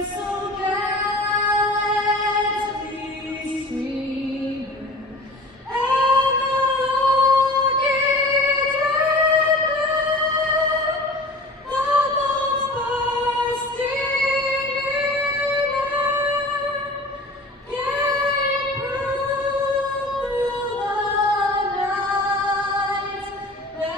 Yes.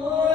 Oh.